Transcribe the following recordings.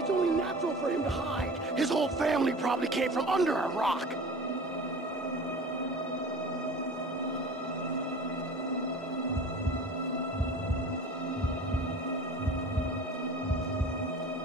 It's only natural for him to hide. His whole family probably came from under a rock.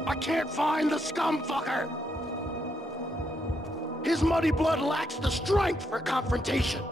I can't find the scumfucker! His muddy blood lacks the strength for confrontation.